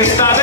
estás